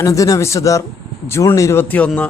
അനുദിന വിശുദ്ധർ ജൂൺ ഇരുപത്തിയൊന്ന്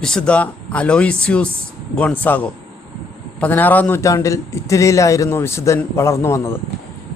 വിശുദ്ധ അലോയിസ്യൂസ് ഗോൺസാഗോ. പതിനാറാം നൂറ്റാണ്ടിൽ ഇറ്റലിയിലായിരുന്നു വിശുദ്ധൻ വളർന്നു വന്നത്.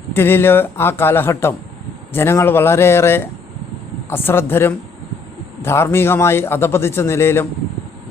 ഇറ്റലിയിലെ ആ കാലഘട്ടം ജനങ്ങൾ വളരെയേറെ അശ്രദ്ധരും ധാർമ്മികമായി അധപതിച്ച നിലയിലും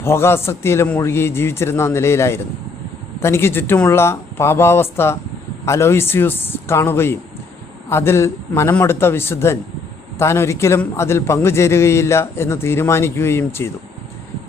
ഭോഗാസക്തിയിലും മുഴുകി ജീവിച്ചിരുന്ന നിലയിലായിരുന്നു. തനിക്ക് ചുറ്റുമുള്ള പാപാവസ്ഥ അലോയിസ്യൂസ് കാണുകയും അതിൽ മനമെടുത്ത വിശുദ്ധൻ താൻ ഒരിക്കലും അതിൽ പങ്കുചേരുകയില്ല എന്ന് തീരുമാനിക്കുകയും ചെയ്തു.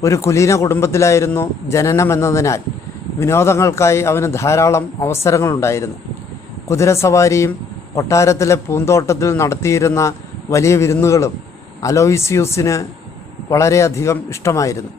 ഒരു കുലീന കുടുംബത്തിലായിരുന്നു ജനനം എന്നതിനാൽ വിനോദങ്ങൾക്കായി അവന് ധാരാളം അവസരങ്ങളുണ്ടായിരുന്നു. കുതിരസവാരിയും കൊട്ടാരത്തിലെ പൂന്തോട്ടത്തിൽ നടത്തിയിരുന്ന വലിയ വിരുന്നുകളും അലോയിസ്യൂസിന് വളരെയധികം ഇഷ്ടമായിരുന്നു.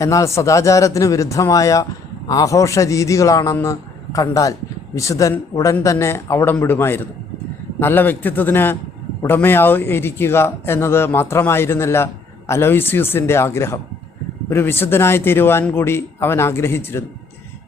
എന്നാൽ സദാചാരത്തിന് വിരുദ്ധമായ ആഘോഷ രീതികളാണെന്ന് കണ്ടാൽ വിശുദ്ധൻ ഉടൻ തന്നെ അവിടം വിടുമായിരുന്നു. നല്ല വ്യക്തിത്വത്തിന് ഉടമയായിരിക്കുക എന്നത് മാത്രമായിരുന്നില്ല അലോയിസ്യൂസിന്റെ ആഗ്രഹം. ഒരു വിശുദ്ധനായി തീരുവാൻ കൂടി അവൻ ആഗ്രഹിച്ചിരുന്നു.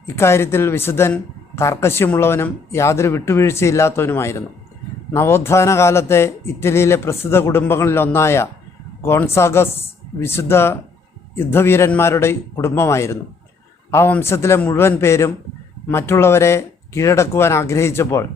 ഇക്കാര്യത്തിൽ വിശുദ്ധൻ കാർക്കശ്യമുള്ളവനും യാതൊരു വിട്ടുവീഴ്ചയില്ലാത്തവനുമായിരുന്നു. നവോത്ഥാന കാലത്തെ ഇറ്റലിയിലെ പ്രസിദ്ധ കുടുംബങ്ങളിലൊന്നായ ഗോൺസാഗസ് വിശുദ്ധ യുദ്ധവീരന്മാരുടെ കുടുംബമായിരുന്നു. ആ വംശത്തിലെ മുഴുവൻ പേരും മറ്റുള്ളവരെ കീഴടക്കുവാൻ ആഗ്രഹിച്ചപ്പോൾ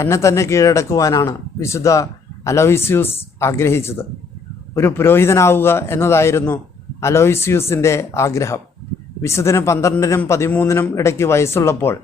തന്നെ തന്നെ കീഴടക്കുവാനാണ് വിശുദ്ധ അലോയിസ്യൂസ് ആഗ്രഹിച്ചത്. ഒരു പുരോഹിതനാവുക എന്നതായിരുന്നു അലോയിസ്യൂസിന്റെ ആഗ്രഹം. വിശുദ്ധന് പന്ത്രണ്ടിനും പതിമൂന്നിനും ഇടയ്ക്ക് വയസ്സുള്ളപ്പോൾ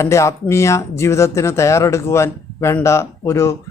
തന്റെ ആത്മീയ ജീവിതത്തിന് തയ്യാറെടുക്കുവാൻ വേണ്ട ഒരു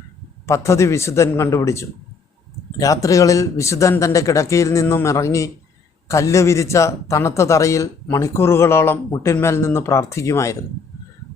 പദ്ധതി വിശുദ്ധൻ കണ്ടുപിടിച്ചു. രാത്രികളിൽ വിശുദ്ധൻ തന്റെ കിടക്കയിൽ നിന്നും ഇറങ്ങി കല്ല് വിരിച്ച തണുത്ത തറയിൽ മണിക്കൂറുകളോളം മുട്ടിന്മേൽ നിന്ന് പ്രാർത്ഥിക്കുമായിരുന്നു.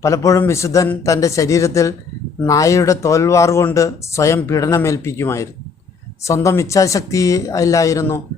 പലപ്പോഴും വിശുദ്ധൻ തന്റെ ശരീരത്തിൽ നായയുടെ തോൽവാർ കൊണ്ട് സ്വയം പീഡനമേൽപ്പിക്കുമായിരുന്നു. സ്വന്തം ഇച്ഛാശക്തി അല്ലായിരുന്നു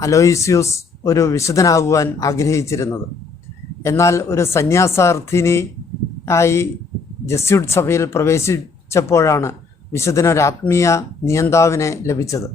അലോയിസ്യൂസ് ഒരു വിശുദ്ധനാകുവാൻ ആഗ്രഹിച്ചിരുന്നത്. എന്നാൽ ഒരു സന്യാസാർത്ഥിനി ആയി ജസ്യൂട്ട് സഭയിൽ പ്രവേശിച്ചപ്പോഴാണ് വിശുദ്ധനൊരു ആത്മീയ നിയന്താവിനെ ലഭിച്ചത്.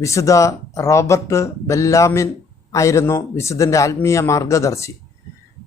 വിശുദ്ധ റോബർട്ട് ബെല്ലാമിൻ ആയിരുന്നു വിശുദ്ധന്റെ ആത്മീയ മാർഗദർശി.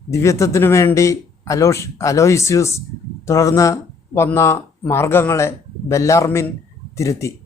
ദിവ്യത്വത്തിനു വേണ്ടി അലോഷ് അലോയിസ്യൂസ് തുടർന്ന് വന്ന മാർഗങ്ങളെ ബെല്ലാർമിൻ തിരുത്തി.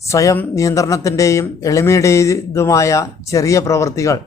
സ്വയം നിയന്ത്രണത്തിന്റെയും എളിമയുടേതുമായ ചെറിയ പ്രവൃത്തികൾ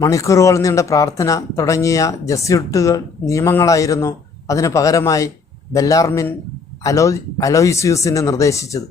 മണിക്കൂറുകൾ നീണ്ട പ്രാർത്ഥന തുടങ്ങിയ ജസ്യൂട്ടുകൾ നിയമങ്ങളായിരുന്നു അതിന് പകരമായി ബെല്ലാർമിൻ അലോ അലോയിസ്യൂസിന് നിർദ്ദേശിച്ചത്.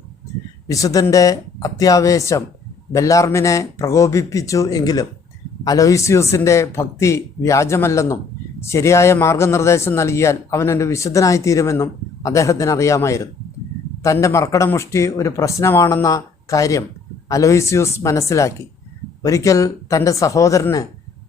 വിശുദ്ധന്റെ അത്യാവേശം ബെല്ലാർമിനെ പ്രകോപിപ്പിച്ചു എങ്കിലും അലോയിസ്യൂസിന്റെ ഭക്തി വ്യാജമല്ലെന്നും ശരിയായ മാർഗനിർദ്ദേശം നൽകിയാൽ അവനൊരു വിശുദ്ധനായിത്തീരുമെന്നും അദ്ദേഹത്തിന് അറിയാമായിരുന്നു തന്റെ മർക്കടമുഷ്ടി ഒരു പ്രശ്നമാണെന്ന കാര്യം അലോയിസ്യൂസ് മനസ്സിലാക്കി. ഒരിക്കൽ തന്റെ സഹോദരന്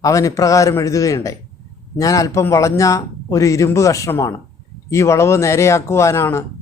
അവൻ ഇപ്രകാരം എഴുതുകയുണ്ടായി. ഞാൻ അല്പം വളഞ്ഞ ഒരു ഇരുമ്പ് കഷ്ണമാണ്. ഈ വളവ് നേരെയാക്കുവാനാണ്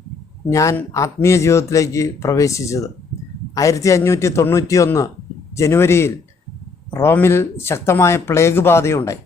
ഞാൻ ആത്മീയ ജീവിതത്തിലേക്ക് പ്രവേശിച്ചത്. ആയിരത്തി അഞ്ഞൂറ്റി തൊണ്ണൂറ്റി ഒന്ന് ജനുവരിയിൽ റോമിൽ ശക്തമായ പ്ലേഗ് ബാധയുണ്ടായി.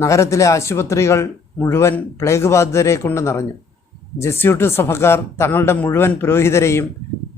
നഗരത്തിലെ ആശുപത്രികൾ മുഴുവൻ പ്ലേഗ് ബാധിതരെ കൊണ്ട് നിറഞ്ഞു. ജസ്യൂട്ട് സഭക്കാർ തങ്ങളുടെ മുഴുവൻ പുരോഹിതരെയും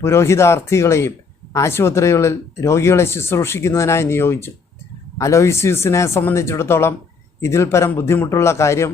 പുരോഹിതാർത്ഥികളെയും ആശുപത്രികളിൽ രോഗികളെ ശുശ്രൂഷിക്കുന്നതിനായി നിയോഗിച്ചു. അലോയിസ്യൂസിനെ സംബന്ധിച്ചിടത്തോളം ഇതിൽ പരം ബുദ്ധിമുട്ടുള്ള കാര്യം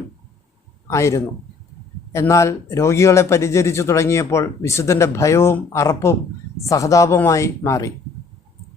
ആയിരുന്നു. എന്നാൽ രോഗികളെ പരിചരിച്ചു തുടങ്ങിയപ്പോൾ വിശുദ്ധന്റെ ഭയവും അറപ്പും സഹതാപമായി മാറി.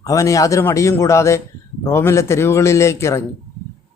അവൻ യാതൊരു മടിയും കൂടാതെ റോമിലെ തെരുവുകളിലേക്ക് ഇറങ്ങി.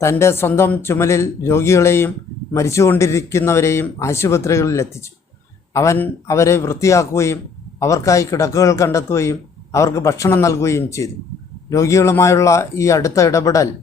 തന്റെ സ്വന്തം ചുമലിൽ രോഗികളെയും മരിച്ചുകൊണ്ടിരിക്കുന്നവരെയും ആശുപത്രികളിൽ എത്തിച്ചു. അവൻ അവരെ വൃത്തിയാക്കുകയും അവർക്കായി കിടക്കുകൾ കണ്ടെത്തുകയും അവർക്ക് ഭക്ഷണം നൽകുകയും ചെയ്തു. രോഗികളുമായുള്ള ഈ അടുത്ത ഇടപെടൽ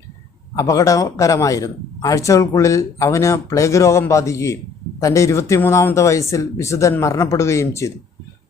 അപകടകരമായിരുന്നു. ആഴ്ചകൾക്കുള്ളിൽ അവന് പ്ലേഗ് രോഗം ബാധിക്കുകയും തന്റെ ഇരുപത്തിമൂന്നാമത്തെ വയസ്സിൽ വിശുദ്ധൻ മരണപ്പെടുകയും ചെയ്തു.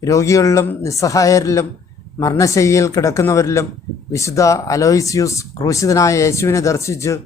രോഗികളിലും നിസ്സഹായരിലും മരണശയ്യയിൽ കിടക്കുന്നവരിലും വിശുദ്ധ അലോയിസ്യൂസ് ക്രൂശിതനായ യേശുവിനെ ദർശിച്ച്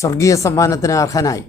സ്വർഗീയ സമ്മാനത്തിന് അർഹനായി.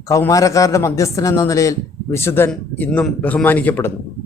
കൗമാരക്കാരുടെ മധ്യസ്ഥനെന്ന നിലയിൽ വിശുദ്ധൻ ഇന്നും ബഹുമാനിക്കപ്പെടുന്നു.